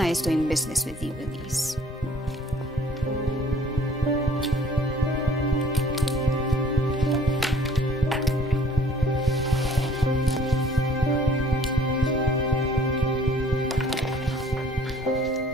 nice doing business with you, Elise.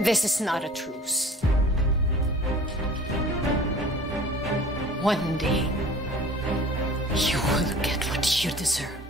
This is not a truce. One day, you will get what you deserve.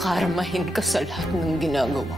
Kakarmahin ka sa lahat ng ginagawa mo.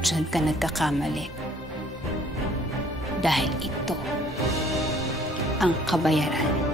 Diyan ka nagkakamali. Dahil ito ang kabayaran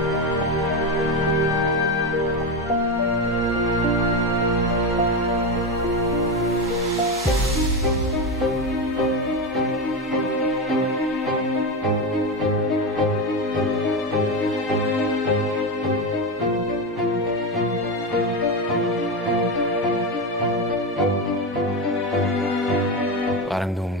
Parang nung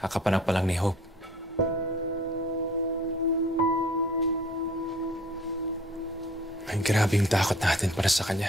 kakapanak pa lang ni Hope. Ay, grabe yung takot natin para sa kanya.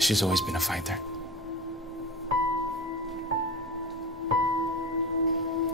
She's always been a fighter.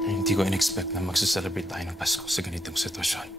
Ay, hindi ko in-expect na magsa-celebrate tayo ng Pasko sa ganitong sitwasyon.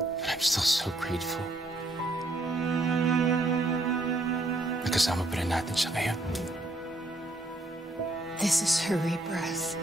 But I'm still so grateful. Nagkasama pa rin natin siya ngayon. This is her rebirth.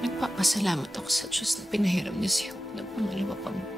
Nagpapasalamat ako sa Diyos na pinahiram niya si Hope ng pangalawa pang buhay.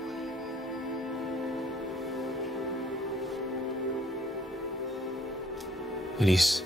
Elise.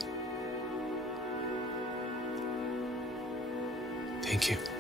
Thank you.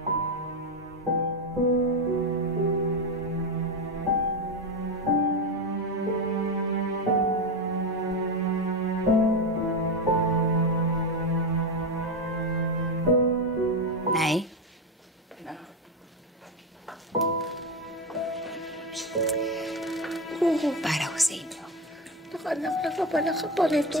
Ka pa rito.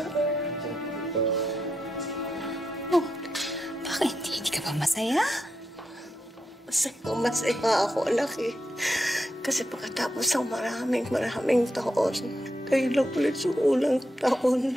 Oh, bakit? Hindi ka ba masaya? Masaya, masaya ako, anak eh. Kasi pagkatapos ng maraming maraming taon, kayo lang ulit yung unang taon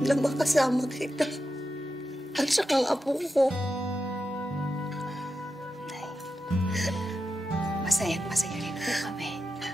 na makasama kita. At saka ang apo ko. Nay, masayang masaya rin po kami na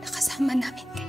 nakasama namin kayo.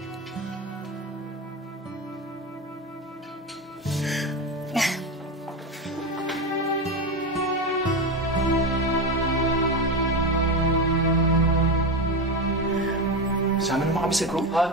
sa luha.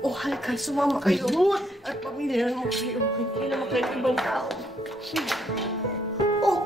O halika, sumama kayo. Ayun! At pamilya mo kayo. Hindi naman kayo ibang tao. Oh,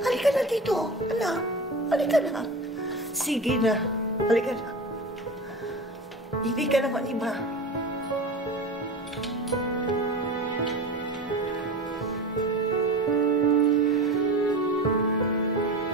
halika na dito, anak. Halika na. Sige na. Halika na. Hindi ka naman iba.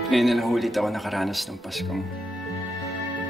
Ngayon na ako nakaranas ng Paskong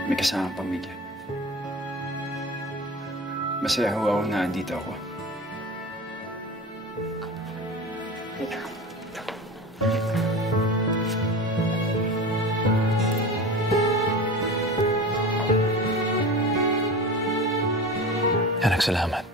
may kasamang pamilya. Masaya ho ako na andito ako. Anak, salamat.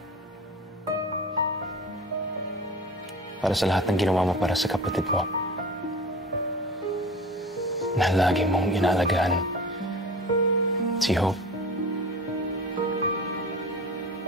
Para sa lahat ng ginawa mo para sa kapatid ko. Na lagi mong inalagaan si Hope.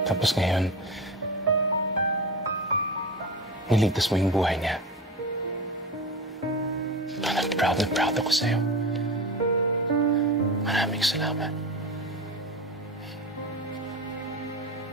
Tapos ngayon, niligtas mo yung buhay niya. Anak, proud na proud ako sa'yo. Maraming salamat.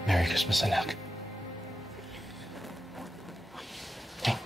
Merry Christmas, anak. Hey.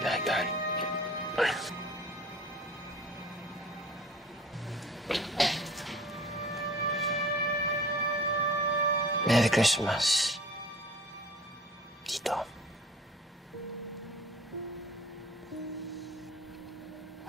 Dahan-dahan. Merry Christmas. Tito.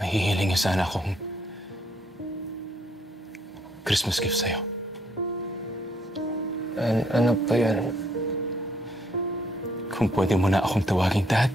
Nahihiling niya sana akong Christmas gift sa'yo. An ano pa yan? Kung pwede mo na akong tawaging dad.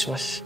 Christmas.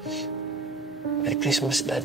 Merry Christmas, Dad.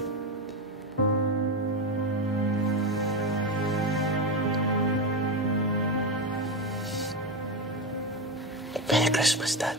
Merry Christmas, Dad.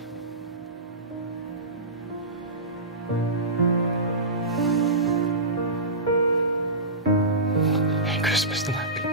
Merry Christmas, anak.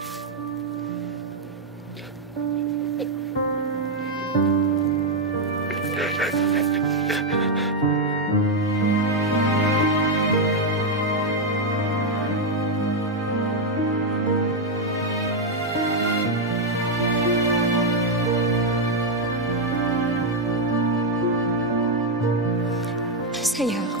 Masaya ako.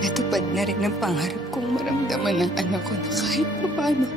Natupad na rin ang pangarap kong maramdaman ng anak ko na kahit paano,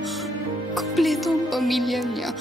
kompleto ang pamilya niya.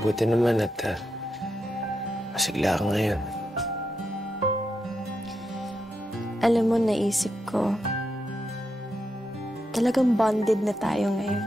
Buti naman at uh, masigla ka ngayon. Alam mo, naisip ko, talagang bonded na tayo ngayon.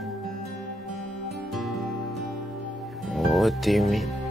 Oo, Timmy.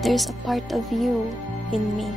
There's a part of you in me.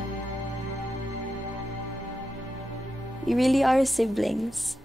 We really are siblings.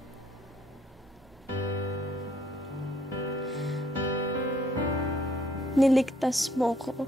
Niligtas mo ko.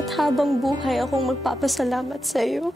At habang buhay akong magpapasalamat sa iyo.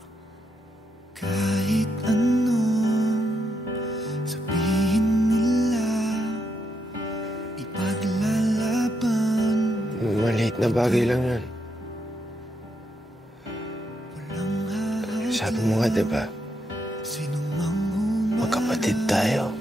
Bagay lang yun. Sabi mo nga, di ba? Magkapatid tayo.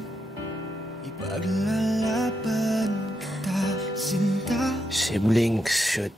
Siblings should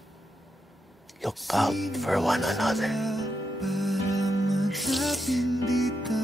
look out for one another.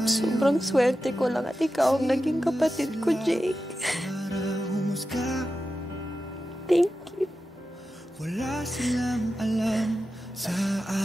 Sobrang swerte ko lang at ikaw ang naging kapatid ko, Jake. Wala silang alam Sa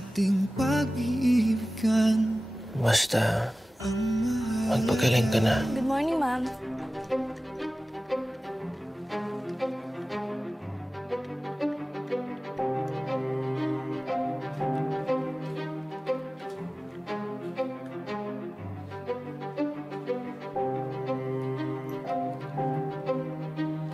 ating pag-iibigan Basta, magpagaling ka na. Good morning, ma'am.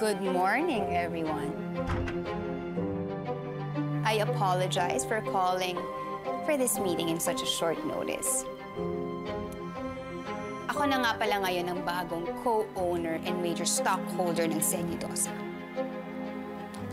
Good morning, everyone. I apologize for calling for this meeting in such a short notice. Ako na nga pala ngayon ang bagong co-owner and major stockholder ng Senidosa.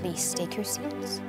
Please take your seats.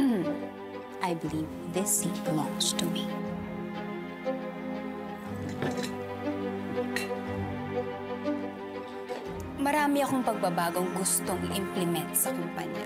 Mm. I believe this seat belongs to me. Marami akong pagbabagong gustong i-implement sa kumpanya.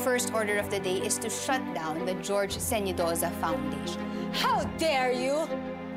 First order of the day is to shut down the George Senidoza Foundation. How dare you?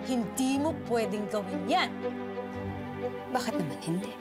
Hindi mo pwedeng gawin yan. Bakit naman hindi?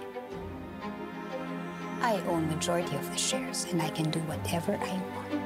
I own majority of the shares and I can do whatever I want.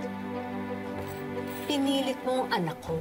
Pinilit mo ang anak ko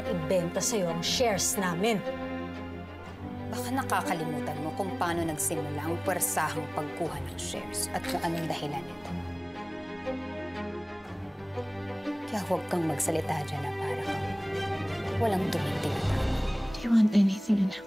na ibenta sa'yo ang shares namin. Baka nakakalimutan mo kung paano nagsimula ang pwersahang pagkuha ng shares at kung anong dahilan nito. Kaya huwag kang magsalita dyan na para kang walang duming tinatawag. Do you want anything, anak?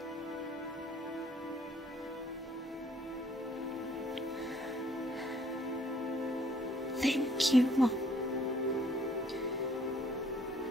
Thank you, Mom.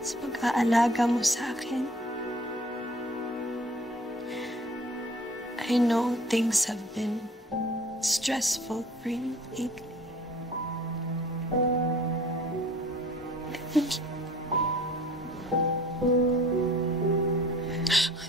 Sa pag-aalaga mo sa akin. I know things have been stressful for you lately. I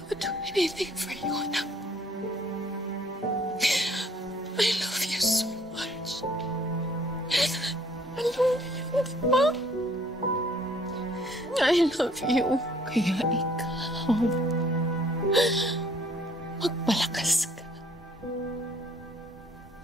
would do anything for you, anak. I love you so much. I love you, Mom. I love you. Kaya ikaw, magpalakas ka.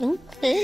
Okay?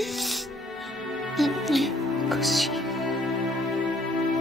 Because you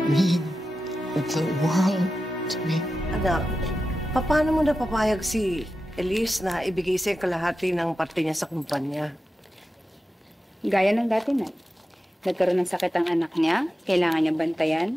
mean the world to me. Anak, paano mo napapayag si Elise na ibigay sa'yo kalahati ng parte niya sa kumpanya? Gaya ng dati na. Nagkaroon ng sakit ang anak niya, kailangan niya bantayan,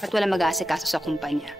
at wala mag-aasikaso sa kumpanya.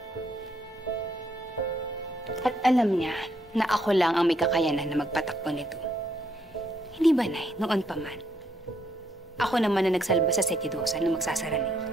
At alam niya na ako lang ang may kakayanan na magpatakbo nito. Hindi ba, Nay? Noon pa man. Ako naman na nagsalba sa Setidosa na magsasara nito.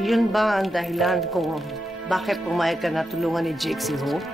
Yun ba ang dahilan kung bakit pumayag ka na tulungan ni Jake si Hope?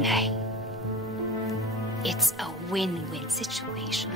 Nay, it's a win-win situation.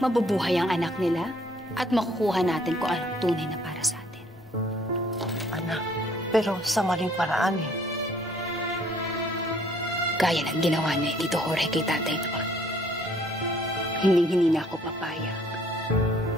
Mabubuhay ang anak nila at makukuha natin kung anong tunay na para sa pero sa maling paraan eh. Gaya ng ginawa niya dito Jorge kay tatay noon. Hindi hindi na ako papayag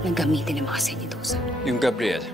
na gamitin ng mga senidosa. Yung Gabriel,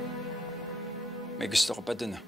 may gusto ko pa dun ah.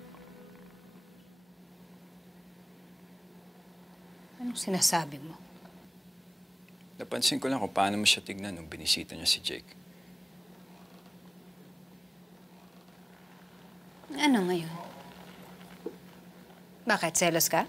Anong sinasabi mo? Napansin ko lang kung paano mo siya tignan nung binisita niya si Jake. Ano ngayon? Bakit? Selos ka?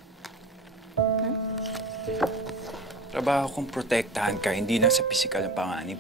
Trabaho kong protektahan ka, hindi lang sa pisikal ang panganib.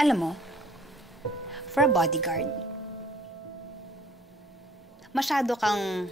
Alam mo, for a bodyguard, masyado kang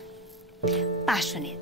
passionate.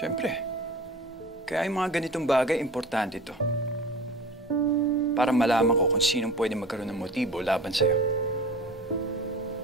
Siyempre. Kaya yung mga ganitong bagay, importante ito. Para malaman ko kung sinong pwede magkaroon ng motibo laban sa'yo.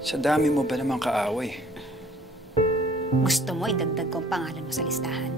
Sa dami mo ba namang kaaway? Gusto mo idagdag ko ang pangalan mo sa listahan?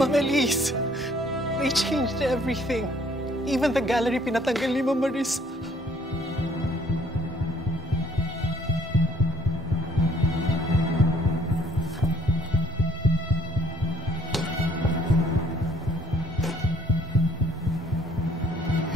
Mga Liz, they changed everything. Even the gallery pinatanggal ni Mama Maris.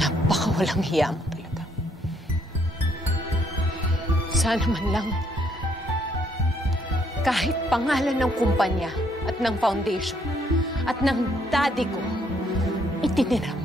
Napakawalang hiya mo talaga. Sana man lang kahit pangalan ng kumpanya at ng foundation at ng daddy ko, itinira mo.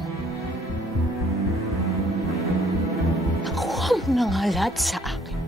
na nga lahat sa akin.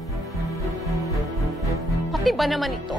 Pati ba naman ito?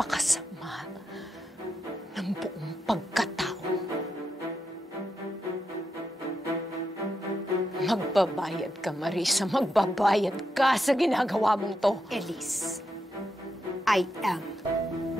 Pakasama ng buong pagkatao. Magbabayad ka, Marisa. Magbabayad ka sa ginagawa mong to. Elise, I am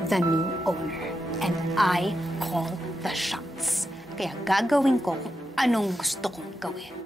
the new owner and I call the shots. Kaya gagawin ko kung anong gusto kong gawin.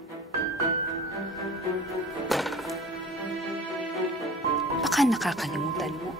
Baka nakakalimutan mo.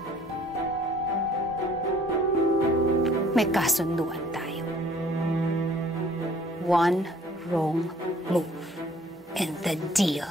May kasunduan tayo. One wrong move and the deal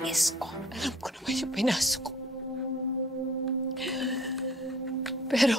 is off. Alam ko naman yung pinasok ko. Pero...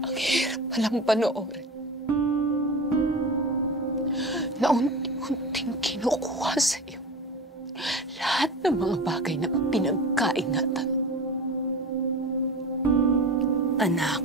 Ang hirap palang panoorin. Na unti-unting kinukuha sa'yo lahat ng mga bagay na pinagkaingatan. Anak,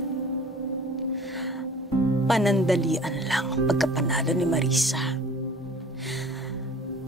panandalian lang ang pagkapanalo ni Marisa.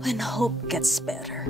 When hope gets better,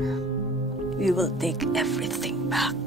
we will take everything back.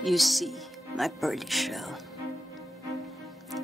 You see, my pearly shell.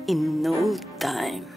In no time,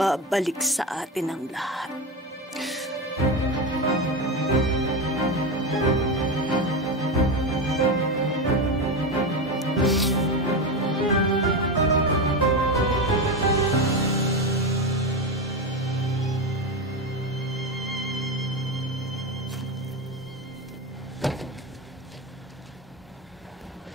babalik sa atin ang lahat.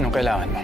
Anong kailangan mo?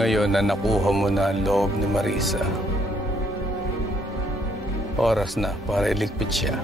Ngayon na nakuha mo na ang loob ni Marisa, oras na para iligpit siya.